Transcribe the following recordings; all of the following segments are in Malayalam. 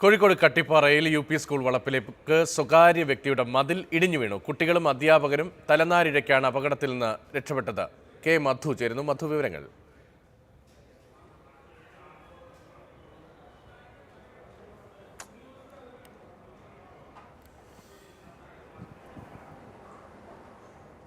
കോഴിക്കോട് കട്ടിപ്പാറയിൽ യു പി സ്കൂൾ വളപ്പിലേക്ക് സ്വകാര്യ വ്യക്തിയുടെ മതിൽ ഇടിഞ്ഞു വീണു. കുട്ടികളും അധ്യാപകരും തലനാരിഴയ്ക്കാണ് അപകടത്തിൽ നിന്ന് രക്ഷപ്പെട്ടത്. കെ മധു ചേരുന്നു. മധു വിവരങ്ങൾ.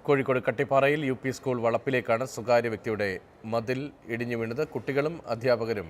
കോഴിക്കോട് കട്ടിപ്പാറയിൽ യു പി സ്കൂൾ വളപ്പിലേക്കാണ് സ്വകാര്യ വ്യക്തിയുടെ മതിൽ ഇടിഞ്ഞു വീണത്. കുട്ടികളും അധ്യാപകരും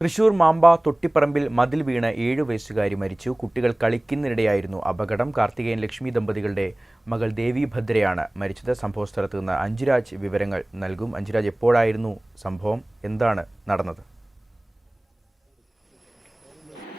തൃശൂർ മാമ്പ തൊട്ടിപ്പറമ്പിൽ മതിൽ വീണ് ഏഴു വയസ്സുകാരി മരിച്ചു. കുട്ടികൾ കളിക്കുന്നതിനിടെയായിരുന്നു അപകടം. കാർത്തികേയൻ ലക്ഷ്മി ദമ്പതികളുടെ മകൾ ദേവി ഭദ്രയാണ് മരിച്ചത്. സംഭവസ്ഥലത്ത് നിന്ന് അഞ്ജുരാജ് വിവരങ്ങൾ നൽകും. അഞ്ജുരാജ് എപ്പോഴായിരുന്നു സംഭവം? എന്താണ് നടന്നത്?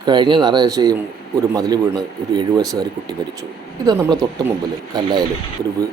കഴിഞ്ഞ ഞായറാഴ്ചയും ഒരു മതിൽ വീണ് ഒരു ഏഴു വയസ്സുകാരി കുട്ടി മരിച്ചു. ഇത് നമ്മളെ തൊട്ട് മുമ്പിൽ കല്ലായാലും ഒരു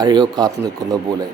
ആഴയോ കാത്തു നിൽക്കുന്നത് പോലെ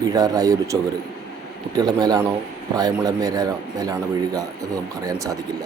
വീഴാറായ ഒരു ചുവര് കുട്ടികളുടെ മേലാണോ പ്രായമുള്ള മേലാണോ മേലാണോ വീഴുക എന്ന് നമുക്കറിയാൻ സാധിക്കില്ല.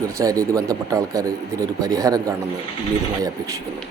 തീർച്ചയായിട്ടും ഇത് ബന്ധപ്പെട്ട ആൾക്കാർ ഇതിനൊരു പരിഹാരം കാണുമെന്ന് വിനീതമായി അപേക്ഷിക്കുന്നു.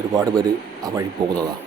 ഒരുപാട് പേര് ആ വഴി പോകുന്നതാണ്